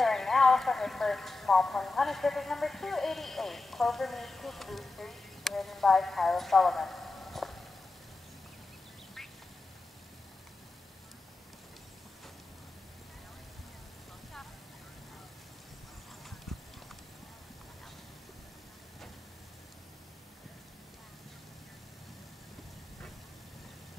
Now for her first small pony honey trip is number 288, Clovermead Peekaboo Street, written by Kyla Sullivan.